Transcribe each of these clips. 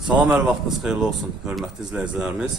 Salam, hər vaxtınız xeyirli olsun, hörmətli izləyicilərimiz.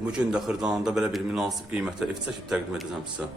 Bu gün də Xırdananda belə bir münasib qiymətə ev çəkib təqdim edəcəm sizə.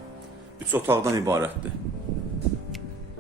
3 otaqdan ibarətdir.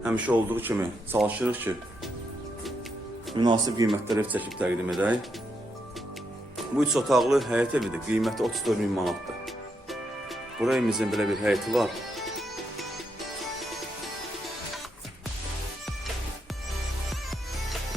Həmişə olduğu kimi çalışırıq ki, münasib qiymətlər ev çəkib təqdim edək. Bu 3 otaqlı həyət evidir, qiyməti 34 min manatdır. Bura evimizin belə bir həyəti var.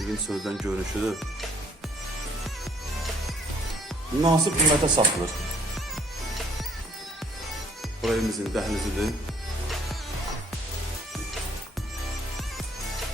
Evin sözdən görünüşüdür. Münasib qiymətə satılır. Bura evimizin dəhlizidir.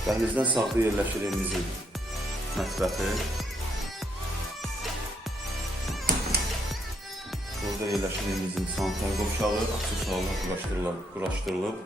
Dəhlizdən sağda yerləşir evimizin mətbəxi. Burada yerləşir evimizin sanitar qovşağı, aksesuarlar quraşdırılıb. quraşdırılıb.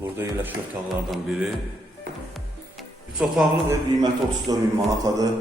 Burada yerləşir otaqlardan biri. Üç otaqlıdır, qiyməti 34 min manatadır.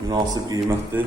Münasib qiymətdir.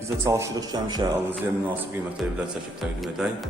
Biz də çalışırıq ki, həmişə alıcıya münasib qiymətə evlər çəkib təqdim edək.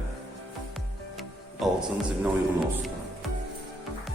Alıcının cibinə uyğun olsun.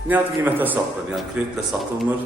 Nəhayət qiymətə satılır, yəni kreditlə satılmır.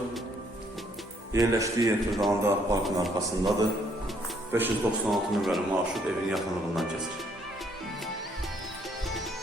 Yerləşdiyi yer Türkanda parkın arxasındadır. 596 nömrəli marşrut evin yaxınlığından keçir.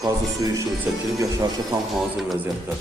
Qazı suyu işığı çəkilib, yaşayışa tam hazır vəziyyətdə.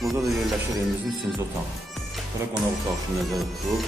Burada da yerləşir evimizin üçüncü otağı. Bura qonaq üçün nəzərdə tutulub.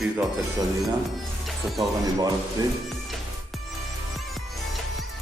Bir daha təkrarlayıram. Otaqdan ibarətdir.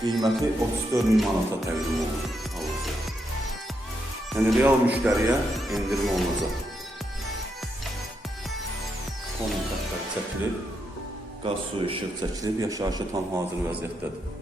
Qiyməti 34 min manata təqdim olunur. Yəni real müştəriyə endirim olunacaq. Komunikatlar çəkilib, qaz su işıq çəkilib, yaşayışa tam hazır vəziyyətdədir.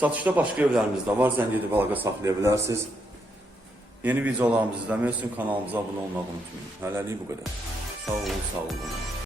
Satışda başqa evlərimiz də var, zəng edib əlaqə saxlaya bilərsiniz. Yeni videolarımızı izləmək üçün kanalımıza abunə olmağı unutmayın. Hələlik bu qədər. Sağ olun, sağ olun.